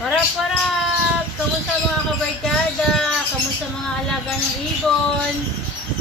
Parap, parap! Kamusta mga kabarkada? Kamusta mga alaga ng ibon?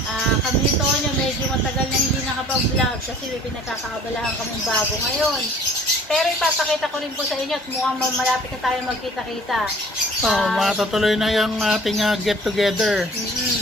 Ah, kami nito niya medyo matagal na hindi nakapag-vlog kasi may pinagkakaabalahan kaming bago ngayon. Pero ipapakita ko rin po sa inyo at mukhang malapit na tayo magkita-kita. So, Ah, matatuloy na yung ating ah, get together. mm,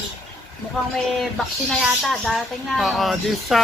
mukhang may vaccine na yata. Darating na. Oo, this sa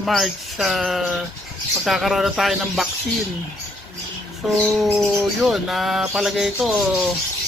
March, uh, magkakaroon na tayo ng vaccine. So, yun, na palagay ko,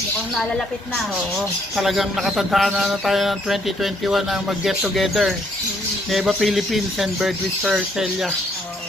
Mukhang nalalapit na. oo, talagang nakatandaan na, na tayo ng 2021 na mag-get together. Mm, Neva Philippines and Bird Whisperer Celia. oo.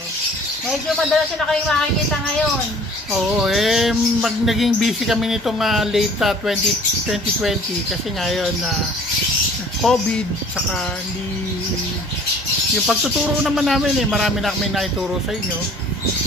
Medyo madalas na kayo makikita ngayon. Oo, eh, mag, naging busy kami nitong ah, late sa 20, 2020 kasi ngayon na COVID, saka hindi... Yung pagtuturo naman namin eh, marami na kami naituro sa inyo.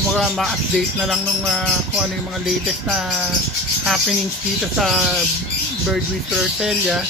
Kumaga ma-update na lang nung ah, kung ano yung mga latest na happenings dito sa Bird Whisperer Celia.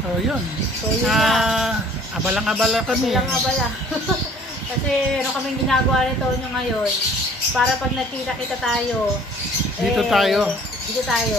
So, yun. So, yun na. Ah, abalang-abala kami. Bilang nga bala. Kasi meron kaming ginagawa nito nyo ngayon. Para pag nagkita-kita tayo. Dito tayo. Dito tayo.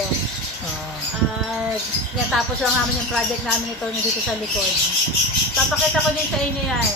Uh, natapos lang namin yung project namin ito nyo dito sa likod. Papakita ko din sa inyo yan.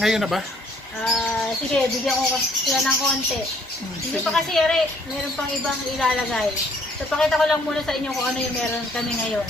ngayon na ba? Ah, sige, bigyan ko sila ng konti. Hmm, Hindi sige. pa kasi yari, meron pang ibang ilalagay. So, pakita ko lang muna sa inyo kung ano yung meron kami ngayon.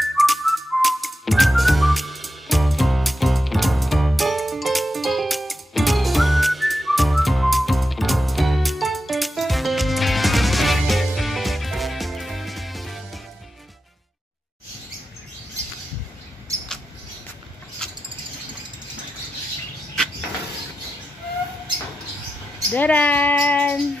Daran!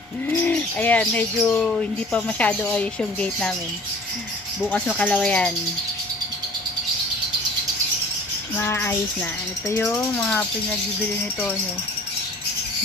Ayan, medyo hindi pa masyado ayos yung gate namin. Bukas makalawa yan. Maayos na. Ito yung mga pinagbibili ni Tonyo.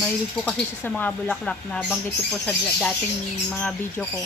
Mahilig po kasi siya sa mga bulaklak na banggit po sa da- dating mga video ko.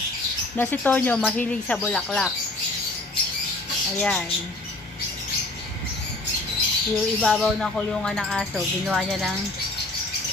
Na si Tonyo mahilig sa bulaklak. Ayan. Yung ibabaw ng kulungan ng aso, ginawa niya ng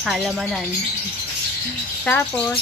halamanan. Tapos,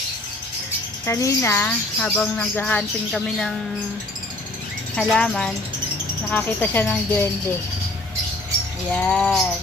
kanina, habang naghahunting kami ng halaman, nakakita siya ng duwende. Ayan.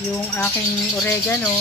Yung aking oregano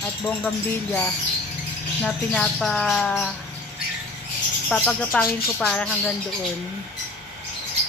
at bonggambilya na pinapa papagapangin ko para hanggang doon.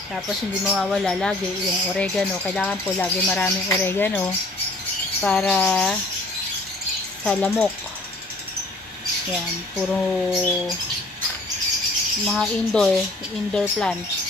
Tapos hindi mawawala lagi yung oregano. Kailangan po lagi maraming oregano para sa lamok. Yan, puro mga indoor, indoor plant.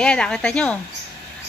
Ayan, nakita nyo.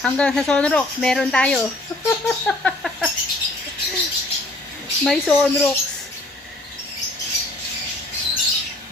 Hanggang sa Sunrocks, meron tayo. May Sunrocks.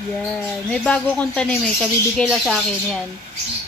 Yan. May bago kong tanim eh. Kabibigay lang sa akin yan.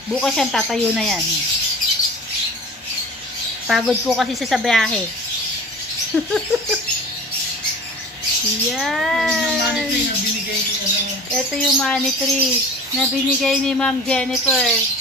Bukas yan, tatayo na yan. Pagod po kasi siya sa biyahe. yan. binigay ni ano, Ito yung money tree na binigay ni Ma'am Jennifer.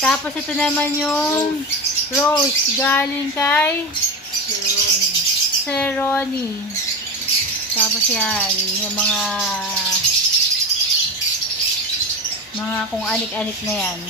Tapos ito naman yung rose galing kay Ronnie. Tapos yan, yung mga mga kung anik-anik na yan.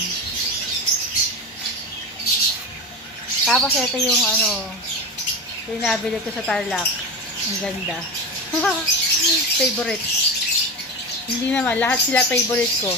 Tapos ito yung ano, yung ko sa Tarlac. Ang ganda. favorite. Hindi naman, lahat sila favorite ko.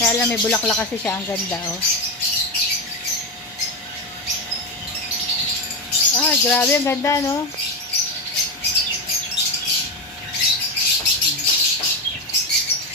Kaya lang may bulaklak kasi siya. Ang ganda, oh. Ah, grabe. Ang ganda, no?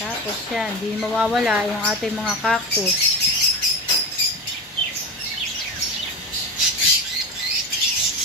Tapos yan, hindi mawawala yung ating mga cactus.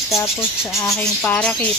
Tapos sa aking parakit.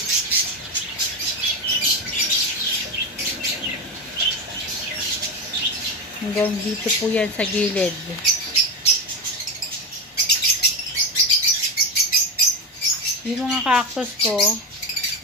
Hanggang dito po yan sa gilid. Yung mga cactus ko,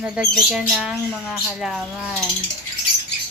nadagdagan ng mga halaman.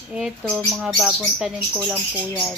Ito, mga bagong tanim ko lang po yan.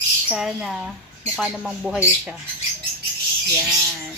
Sana, mukha namang buhay siya. Yan.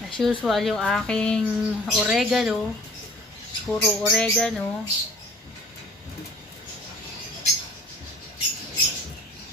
As usual, yung aking oregano, puro oregano.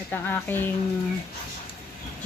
At ang aking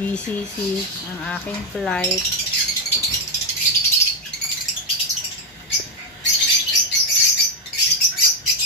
GCC, ang aking flight.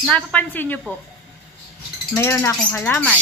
Napapansin nyo po, mayroon akong halaman.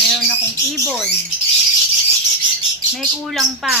Mayroon akong ibon. May kulang pa.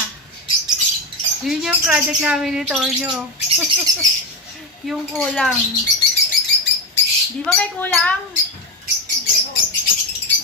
Yun yung project namin ni Tonyo. yung kulang. Di ba may kulang?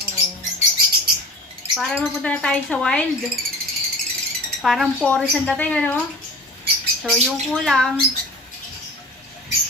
Oo. Para mapunta na tayo sa wild. Parang forest ang dating, ano? So, yung kulang,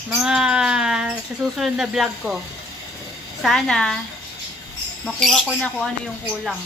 mga sa susunod na vlog ko, sana, makuha ko na kung ano yung kulang.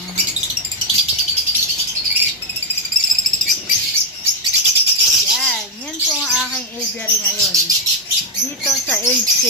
Yan. Yan po ang aking aviary ngayon. Dito sa HK.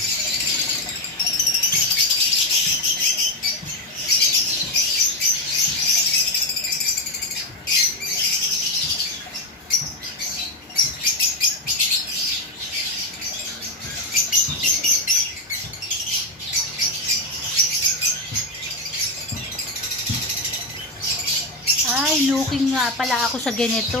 Ay, looking nga pala ako sa ganito.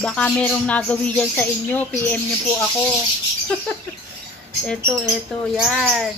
Baka merong nagawi dyan sa inyo. PM niyo po ako. ito, ito, yan.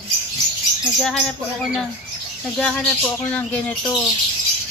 Naghahanap po ako ng naghahanap po ako ng ganito.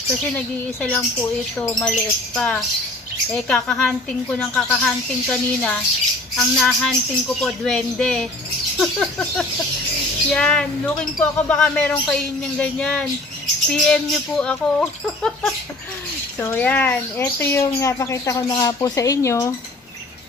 Kasi nag-iisa lang po ito, maliit pa. Eh, kakahunting ko ng kakahunting kanina. Ang nahunting ko po, duwende. yan, looking po ako baka meron kayo yung ganyan. PM nyo po ako. so, yan. Ito yung napakita ko na nga po sa inyo.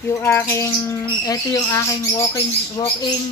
Yung aking, ito yung aking walking, walking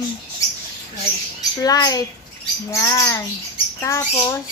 flight. Yan. Tapos,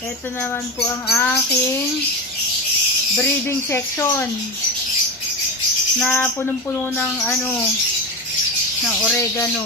ito naman po ang aking breeding section na punong-puno ng ano, ng oregano.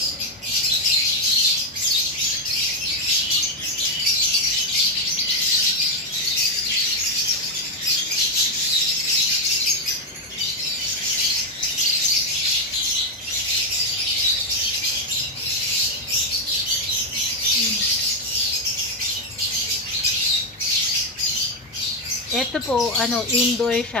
Ito po, ano, indoor siya.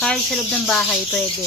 Kahit sa loob ng bahay, pwede.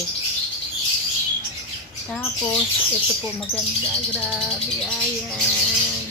Tapos, ito po, maganda. Grabe, ayan.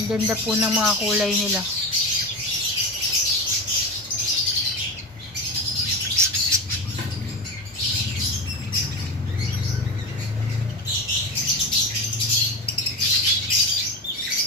Ang ganda po ng mga kulay nila.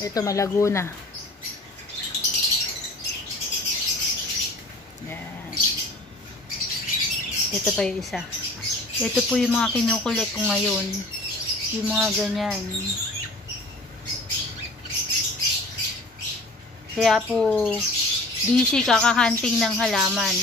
Ito, malago na. Yan. Ito pa yung isa. Ito po yung mga kinukulit ko ngayon. Yung mga ganyan. Kaya po, busy kakahunting ng halaman.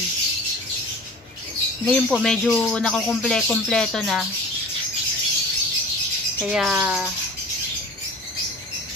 Ngayon po, medyo nakukumple-kompleto na. Kaya,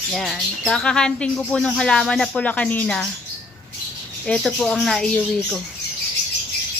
yan. Kakahunting ko po nung halaman na pula kanina. Ito po ang naiuwi ko.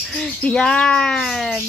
Yan.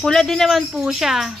Pula din naman po siya.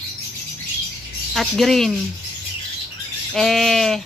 At green. Eh,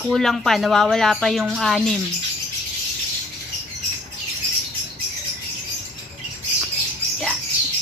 kulang pa. Nawawala pa yung anim.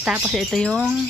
Tapos ito yung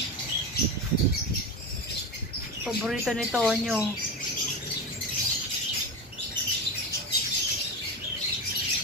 paborito ni Tonyo.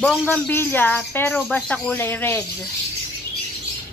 Bonggambilya, pero basta kulay red.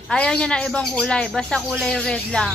Ayaw niya na ibang kulay, basta kulay red lang.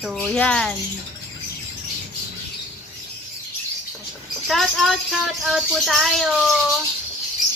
So, yan. Shout out, shout out po tayo.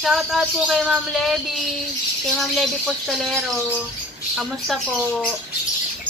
Shout out po kay Ma'am Levy, kay Ma'am Levy Postolero. Kamusta po?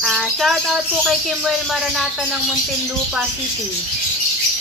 Ah, shout out po kay Kimwell Maranata ng Muntinlupa City.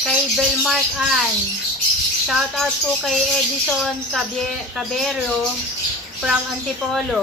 Kay Belmark Ann. Shout out po kay Edison Cabe- Cabero from Antipolo.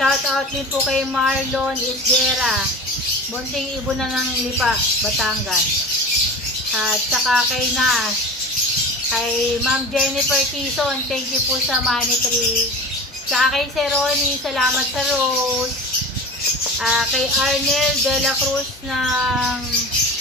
Shout out din po kay Marlon Isgera. Bunting ibo na ng Lipa, Batangas. At saka kay Nas. Kay Ma'am Jennifer Kison, thank you po sa money tree. Sa kay Sir Ronnie, salamat sa rose. Ah, kay Arnel De La Cruz ng...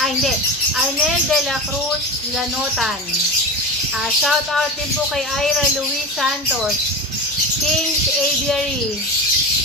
Ah, hindi. Arnel De La Cruz Lanotan. Ah, shout out din po kay Ira Luis Santos. Kings Aviary.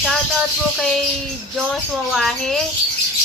Shout out po kay Joshua Wahe.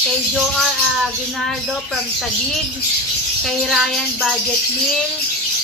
Kay Joar uh, Ginaldo from Tagig. Kay Ryan Budget Mill.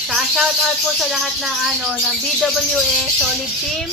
Saka shout out po sa lahat ng ano ng BWS Solid Team.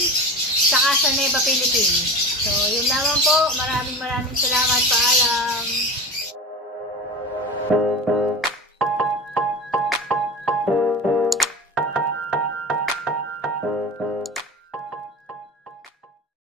Saka sa Neva Philippines. So, yun lamang po. Maraming maraming salamat.